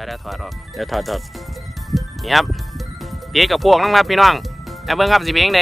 ดี๋ยวได้ถอดออกเดี๋ยวถอดถอดนี่ครับเปียกกับพวกน้องครับพี่น้องแล้วเบิ่งครับสิเป็นยังไง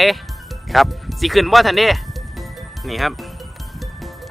ครับสิขึ้นบ่ทันเด้นี่ครับ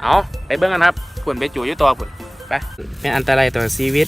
เอาไปเบิ่งกันครับผุ่นไปจู่อยู่ตัวผุ่นไปเป็นอันตรายต่อชีวิต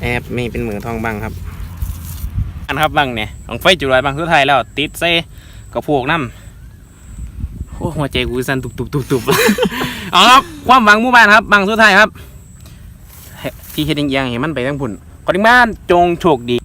แอบมีเป็นมือทองบังครับ อันครับบังเนี่ยของไฟจุดลอยบังสุดท้ายแล้ว ติดใส่กระพวกน้ำโอ้หัวใจกูสั่นตุบตุบตุบตุบเอาครับความหวังหมู่บ้านครับบังสุดท้ายครับ ที่เฮ็ดเอียงๆเห็นมันไปทั้งผุ่นขอทิ้งบ้านจงโชคดีส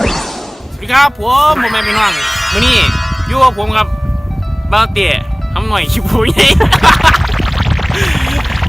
วัสดีครับผมผมแม่พี่น้องมื้อนี้อยู่กับผมครับบ้าเตี๋ยทำหน่อยชิบุย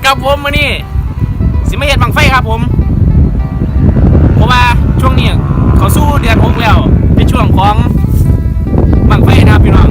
กับผมมื้อนี้สิมาเฮ็ดบังไฟครับผม เพราะว่าช่วงนี้เขาสู้เดือนหกแล้ว ช่วงของบังไฟนะครับพี่น้อง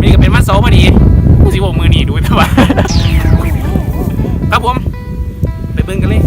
มีก็เป็นวันเสาร์พอดีผู้สิบมือนีดูแต่ว่าครับผม ไปเบิ่งกันเลย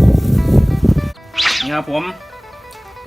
นี่ครับผม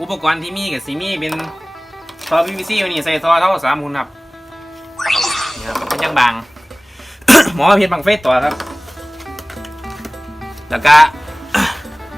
อุปกรณ์ที่มีกับซีมีเป็นท่อ PVC วันนี้ใส่ท่อเท่าสามหุ่นครับนี่ครับมันยังบาง หมอเพชรบางเฟสต่อครับ แล้วก็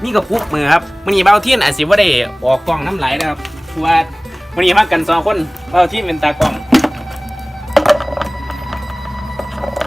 มีกระปุกมือครับมันนี้เบาเทียนอาจสิว่าได้ออกกล้องน้ำไหลนะครับเพราะว่า วันนี้มากันสองคนเบาทียนเป็นตากล้อง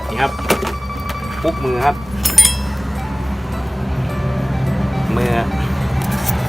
นี่ครับปุกมือครับ มือ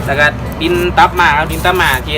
แล้วก็ดินตับหมาครับดินตับหมาที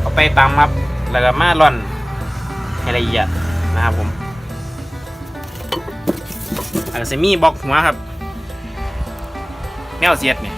เอาไปตำครับ แล้วก็มาร่อนให้ละเอียดนะครับผมแล้วก็จะมีบล็อกหัวครับแนวเสียดเนี่ย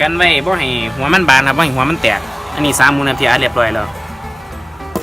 กันไว้บ่ให้หัวมันบานครับบ่ให้หัวมันแตก อันนี้สามมูลนาทีอัดเรียบร้อยแล้ว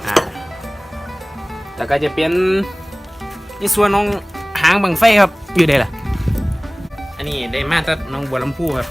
อ่าแล้วก็จะเป็นในส่วนของหางบังไฟครับอยู่ได้ล่ะ อันนี้ได้มาจากน้องบัวลำพูครับ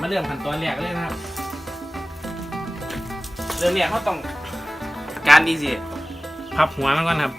มาเริ่มขั้นตอนแรกเลยนะครับเริ่อมแรกเขาต้องการดีสิพับหัวมันก่อนครับ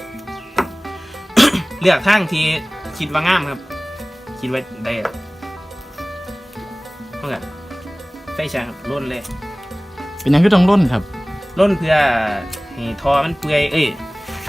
เลือกข้างที่ คิดว่างามครับ คิดว่าได้ครับเพื่อนไฟฉายครับล้นเลยเป็นยังคือต้องร่นครับล้นเพื่อให้ทอมันเปื่อยเอ้ย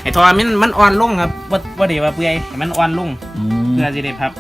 ให้ทอมันมันอ่อนลงครับว่าว่าเดี๋ยวว่าเปื่อยให้มันอ่อนลงอืมเพื่อจะได้พับ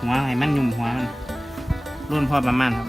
หัวให้มันยุ่มหัวมันรุ่นพอประมาณครับ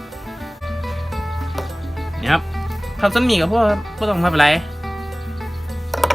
นี่ครับพับซ้ำมีกับพวกพวกต้องพับอะไร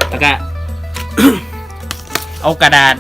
แล้วก็เอากระดาษ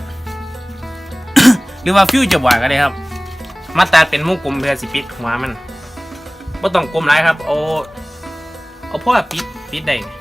หรือว่าฟิวจะบวาดก็ได้ครับ มาตัดเป็นมุกกลมเพื่อสิปิดหัวมันไม่ต้องกลมไรครับเอาเอาพ่อปิดปิดได้นี่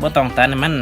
บ่ต้องตัดให้มัน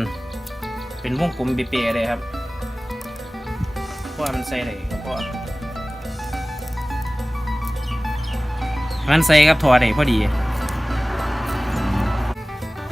เป็นวงกลมเปียๆเลยครับเพราะว่ามันใส่ได้ก็พอมันใส่กับถอได้พอดี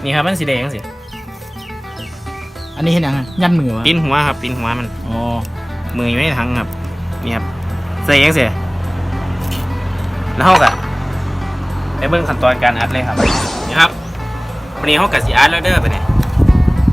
นี่ครับมันสีแดงสิอันนี้เห็นยังไงยันมือวะปิ้นหัวครับปิ้นหัวมัน อ๋อมืออยู่ในถังครับนี่ครับใส่ยังสิแล้วเขากะไปเบิ่งขั้นตอนการอัดเลยครับนี่ครับวันนี้เขากะสิอัดแล้วเด้อไปเนี่ย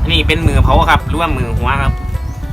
อันนี้เป็นมือเผาครับหรือว่ามือหัวครับ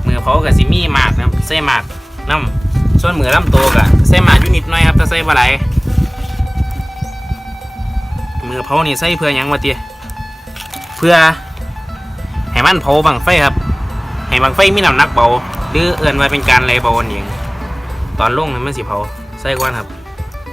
มือเผากับสิมีหมากนะครับใส่หมากน้ำส่วนมือลำตัวกะใส่หมากอยู่นิดหน่อยครับแต่ใส่บ่หลายมือเผานี่ใส่เพื่อหยังวะเตี้ย เพื่อให้มันเผาบังไฟครับให้บังไฟมีน้ำหนักเบา หรือเอื่นว่าเป็นการไล่เบาอันเองตอนลงนี่มันสิเผาใส่ก่อนครับ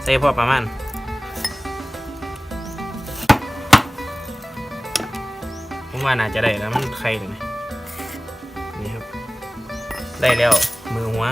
ใส่พอประมาณผมว่าน่าจะได้แล้วมันใครเลยนี่ครับ ได้แล้วมือหัว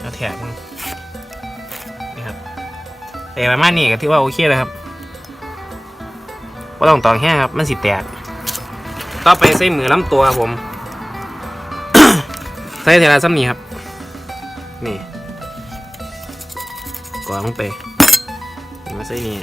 แล้วแถบมันนี่ครับแต่ประมาณนี้ก็ถือว่าโอเคแล้วครับ ว่าต้องตองแห้งครับมันสิแตก ต่อไปใส่มือลำตัวครับผม ใส่เทลาซ้ำนี้ครับ นี่ก่อนลงไปนี่มาใส่นี่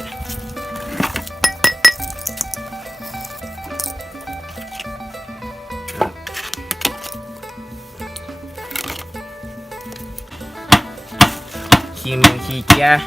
ขีมือขีเกียร์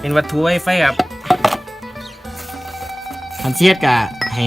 เป็นวัตถุไฟไฟครับ พันเชียดกะให้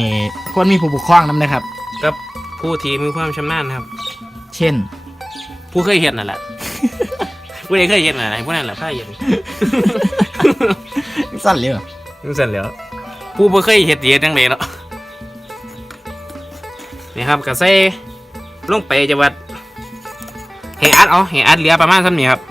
ควรมีผู้ปกครองนํนะครับ กับผู้ที่มีความชำนาญนะครับ เช่น ผู้เคยเห็นนั่นแหละ ผู้ใดเคยเห็นน่ะให้ผู้นั้นแหละข้าเห็นสั้นเลยเหรอนี่สั่นแหล้วผู้บ่เคยเห็ดเห็ดจังไดเนาะนี่ครับก็ใส่ลงไปจะวัดให้อัดเอาให้อัดเหลือประมาณซ้ำนี้ครับ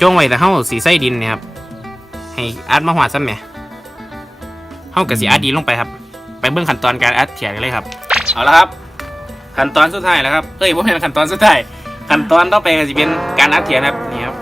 จงไว้แต่เฮาสีใส่ดินเนี่ยครับให้อัดมาหวาดซ้ำเนี่ย เฮาก็สิอัดดินลงไปครับ ไปเบิ่งขั้นตอนการอัดเถียกันเลยครับ เอาละครับ ขั้นตอนสุดท้ายแล้วครับเอ้ยบ่เป็นขั้นตอนสุดท้ายขั้นตอนต่อไปก็สิเป็นการอัดเถียงครับนี่ครับ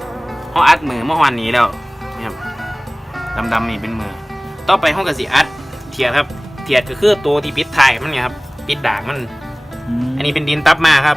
เฮาอัดมือเมื่อวานนี้แล้วนี่ครับดำๆนี่เป็นมือ ต่อไปห้องกสิอัดเทียดครับ เทียดก็คือตัวที่ปิดท้ายมันเนี่ยครับปิดด่างมัน อันนี้เป็นดินตับมาครับ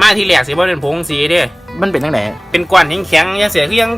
มาที่แหลกสีบ่เป็นผงสีเด้มันเป็นจังไดเป็นก้อนแข็งๆยังเสียคือยัง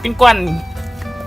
เป็นก้อน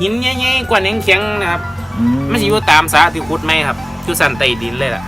หินใหญ่ๆก้อนแข็งๆนะครับ อืมันสิอยู่ตามสาที่ขุดไม่ครับอยู่สันใต้ดินเลยล่ะ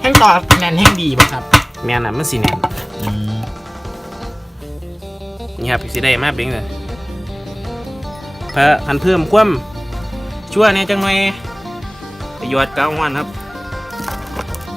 แห้งต่อแน่นแห้งดีป่ะครับแม่นน่ะมันสิแน่นอืมนี่ครับสิได้มาเป็นเลยพระคันเพิ่มความชั่วเนี่ยจังหน่อยไปหยอดกาวหวานครับ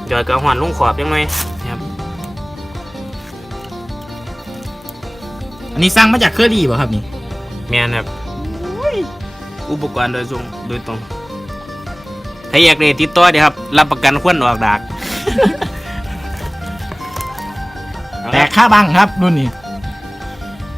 หยอดกาวหวานลงขอบจังหน่อยนี่ครับอันนี้สร้างมาจากเครือดีป่ะครับนี่แม่นครับ อุปกรณ์โดยตรงโดยตรงถ้าอยากได้ติดต่อเดี๋ยวครับ รับประกันควนออกดากเอาแต่ครับค่าบังครับรุ่นนี้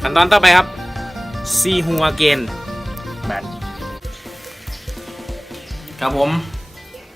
ขั้นตอนต่อไปครับซีหัวเกนแบบครับผม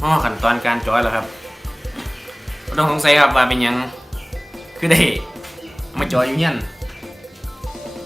อ๋อขั้นตอนการจอยแล้วครับบ่ต้องสงสัยครับว่าเป็นหยังคือได้เอามาจอยอยู่เฮียน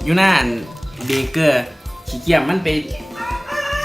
อยู่หน้าอันเบเกอร์ขี้เกียจมันไป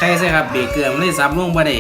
ใช่ใช่ครับเบเกอร์มันเลยซับลงบ่ได้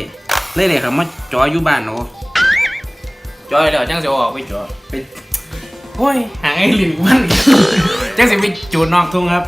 เลยเลยครับมาจอยอยู่บ้านโอ้จอยแล้วจังสิเอาออกไปจอยไปโอ้ยหางไอ้ลิ้นมันจังสิไปจูดนอกทุ่งครับ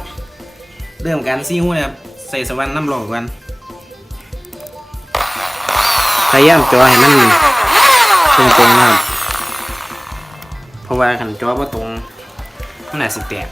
เริ่มการซีหูเลยครับใส่สวรรค์น้ำร้อนกันพยายามจอให้มันตรงๆนะครับเพราะว่าขันจอว่าตรงมันอาจสิแตก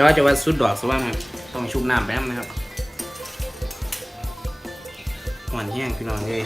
จอจะว่าสุดดอกสว่างต้องชุบน้ำไปน้ำนะครับหวานแห้งพี่น้องเลย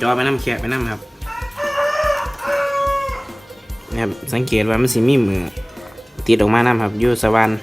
จอไปน้ำแขกไปน้ำครับนะครับสังเกตว่ามันสีมีมือติดออกมาน้ำครับยูสวรรค์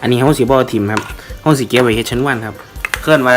อันนี้เขาสีบอทิมครับเขาสีเก็บไว้เฮ็ดชั้นวันครับ เคลื่อนว่า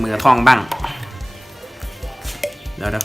มือทองบ้าง เดี๋ยวเดี๋ยว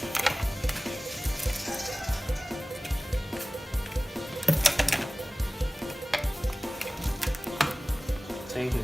ใช่คือ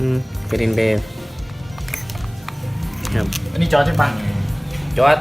อืมเป็นดินเบลครับ อันนี้จอจะบังไงจอด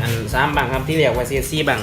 อันสามบังครับที่เรียกว่าเซียซี่บัง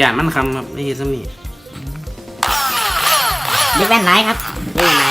ย่านมันคำครับนี่คือสำนีบิ๊กแว่นไหนครับนี่ไหน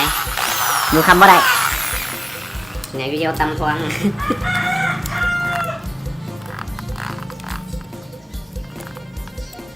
อยู่คำว่าได้ ไหนวิดีโอตำทวงน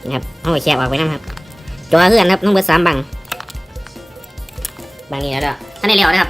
ี่ครับเอาไปแชร์ออกไปนะครับจอเพื่อนครับน้องเบอร์สามบัง บังนี้แล้วเด้อท่านได้เร็วนะครับ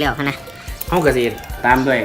เร็วๆท่านนะห้องเกษตรตามด้วย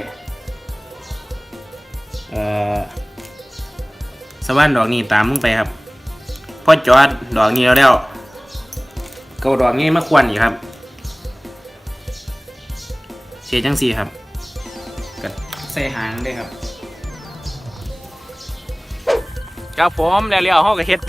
เอ่อสว่านดอกนี้ตามมึงไปครับพอจอดดอกนี้แล้วแล้วก็เอาดอกนี้มาควนอีกครับ เสียจังสี่ครับก็ใส่หางได้ครับ ครับผมแล้วเรียวห้องกระเฮ็ด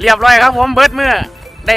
เรียบร้อยครับผมเบิดมือได้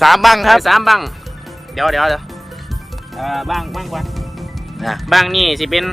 สามบังครับได้สามบัง เดี๋ยวเดี๋ยวเดี๋ยวเอ่อบ้างบ้างกว่านะบ้างนี่สิเป็น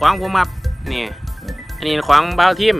ขวางผมครับนี่อันนี้ขวางเบาทิม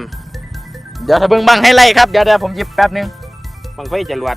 เดี๋ยวถ้าเบิ่งบังให้ไล่ครับเดี๋ยวเดี๋ยวผมหยิบแป๊บนึงบังไฟจรวด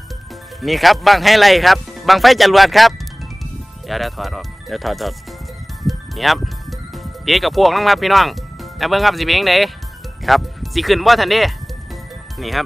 นี่ครับบังให้ไล่ครับบังไฟจรวดครับ เดี๋ยวเดี๋ยวถอดออกเดี๋ยวถอดถอดนี่ครับเปียกับพวกน้องครับพี่น้องแล้วเบิ่งครับสิเป็นยังไงครับสิขึ้นบ่ทันเด้นี่ครับ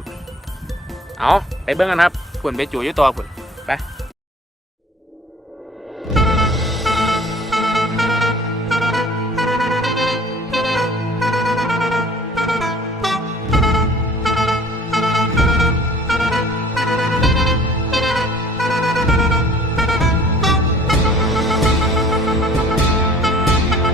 เอาไปเบิ่งกันครับผุ่นไปจู่อยู่ตัวผุ่นไป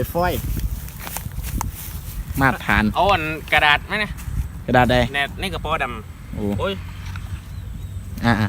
ได้ฟอยล์มาตรฐานเอาอันกระดาษไหมนะกระดาษใดแนในกระเป๋าดโอ้ำโอ้ยอะอะ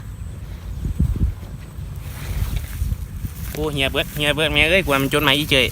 โอ้เฮียเบิดเฮียเบิดแม่เอ้ยกว่ามันจนไหมอีเจย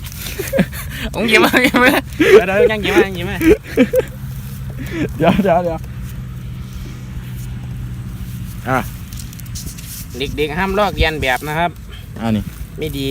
ผมยิ้มมายิ้มมาเดี๋ยวเดี๋ยวยังยิ้มมายิ้มมาเดี๋ยวเดี๋ยวเดี๋ยวเด็กๆห้ามลอกเรียนแบบนะครับอ่านี่ไม่ดี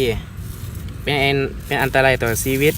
เป็นอันเป็นอันตรายต่อชีวิต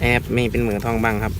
แอบมีเป็นเหมืองทองบังครับ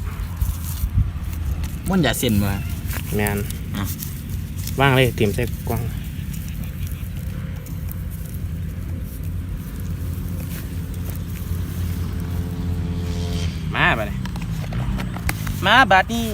มันอย่าเส้นมาแมนอะ ว่างเลยเตรียมใส่กว้างมาบัดนี้มาบัดนี้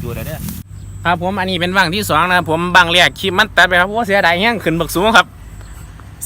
อยู่ได้เด้อครับผมอันนี้เป็นบังที่สองนะครับผมบังแรกคลิปมันตัดไปครับเพราะว่าเสียดายแห้งขึ้นบักสูงครับเ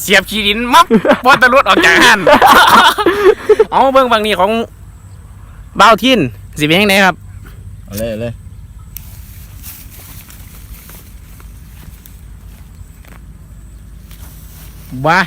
สียบขี้ดินมับพอตะลุดออกจากหันเอาเบิ่งบางนี้ของเบ้าวทินสิเป็นยังไงครับเอาเลยเอาเลยบ้า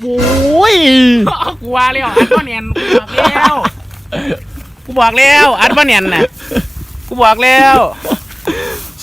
โอ้ยกูว่าแล้วอัดบ่เนียนกูบอกแล้วกูบอกแล้วอัดบ่เนียนน่ะกูบอกแล้ว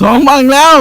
สองบังแล้ว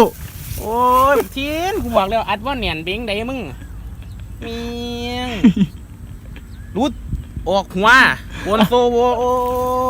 โอ้ยทินกูบอกแล้วอัดบ่เนียนเบงไดมึงเมียงรุดออกหัวโอนโซโวโอ้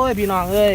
ยพี่น้องเอ้ย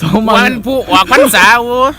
สองบัวังนผู้ออกพรรษาโอ้ย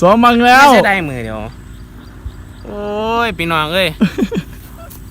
สองบังแล้วไม่ใช่ได้มือเดียวโอ้ยพี่น้องเอ้ย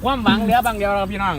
ความหวังเหลือบางเดียวเราพี่น้อง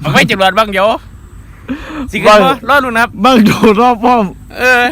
เอาไว้จรวดบางเดียวสิเกิดบ่รอลุ้นครับบังโดดรอบป้อมเออ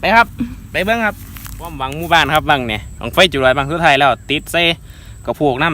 ไปครับ ไปเบิ้งครับ ความหวังหมู่บ้านครับบางเนี่ยของไฟจุดลอยบางสุดท้ายแล้ว ติดใส่กระโพกน้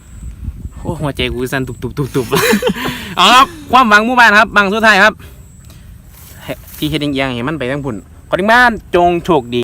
ำโอ้หัวใจกูสั่นตุบตุบตุบตุบเอาครับความหวังหมู่บ้านครับบางสุดท้ายครับ ที่เฮ็ดเอียงๆเห็นมันไปทั้งพุ่นขอทิ้งบ้านจงโชคดี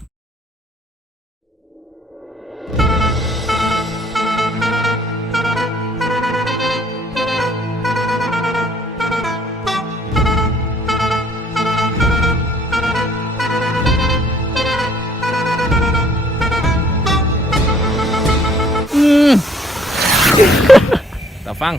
ฟัง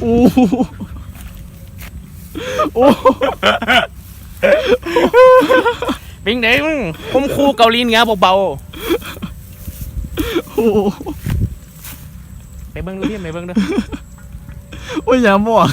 โอ้โหโอ้โหเป็นไงมึงคมคูเกาหลีเหนือเบาโอ้โหๆไปเบิ้งดูพี่ไปเบิ้งดูโอ้ยอย่าบอก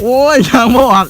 โอ้ยอย่าบอก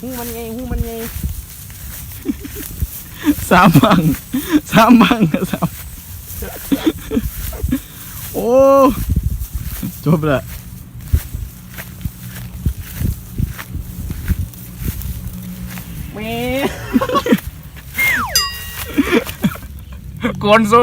หูมันไงหูมันไง สามบังสามบังสามโอ้จบละเมโกนโซ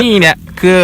นี่เนี่ยคือ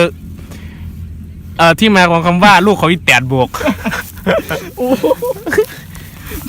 เอ่อที่มาของคำว่าลูกเขาอีแตดบวก โอ้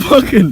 บ่ขึ้น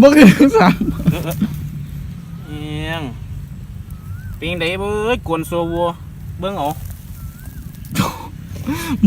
บ่ขึ้นทั้งสามเอียง เป็นไงเบ้ยกวนโซวัวเบิ้งเอา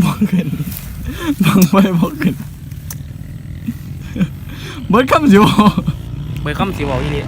บ่ขึ้นบังไปบ่ขึ้นเบิดคำสิบ่เบิ้งคำสิบอกอีนี่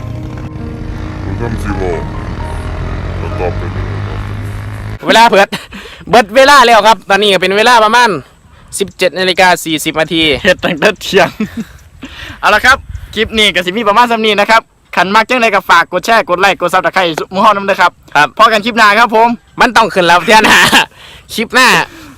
Welcome to all. The top of it. เวลาเปิดเบิดเวลาแล้วครับ ตอนนี้ก็เป็นเวลาประมาณ 17นาฬิกา40นาทีเฮ็ดตั้งแต่เที่ยงเอาละครับ คลิปนี้ก็สิมีประมาณสำนี้นะครับ ขันมากจังไดก็ฝากกดแชร์กดไลค์กดซับสไครต์หมู่เฮานำเด้อครับครับ พอกันคลิปหน้าครับผม มันต้องขึ้นแล้วเที่ยหนะคลิปหน้า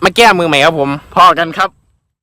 มาแก้มือใหม่ครับผม พอกันครับ